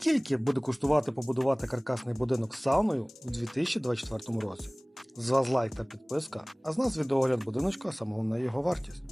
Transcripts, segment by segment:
Скільки буде коштувати побудувати каркасний будинок з сауною у 2024 році? З вас лайк та підписка, а з нас відеогляд будиночка, а саме головне його вартість.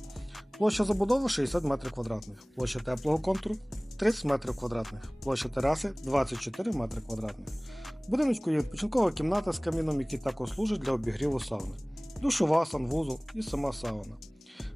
Площа забудови 60 метрів квадратних, площа теплого контуру 30 метрів квадратних, площа тераси 24 метри квадратних. В будиночку є відпочинкова кімната з каміном, який також служить для обігріву сауни, душова, санвузол і сама сауна.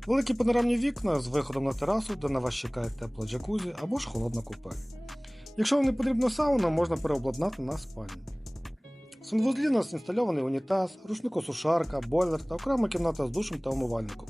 Великі панорамні вікна з виходом на терасу, де на вас чекає тепла джакузі або ж холодна купель. Якщо вам не потрібна сауна, можна переобладнати на спальню. В санвузлі у нас інстальований унітаз, рушникосушарка, бойлер та окрема кімната з душем та умивальником.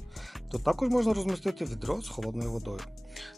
Тут також можна розмістити відро з холодною водою.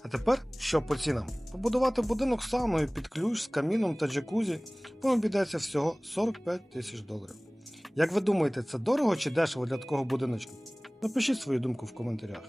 А тепер що по цінам? Побудувати будинок сауною під ключ з каміном та джакузі вам обійдеться всього 45 тисяч доларів. Як ви думаєте, це дорого чи дешево для такого будиночка? Напишіть свою думку в коментарях.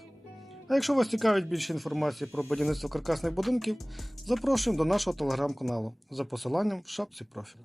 А якщо вас цікавить більше інформації про будівництво каркасних будинків, запрошуємо до нашого телеграм-каналу за посиланням в шапці профілю.